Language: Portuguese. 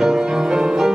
Música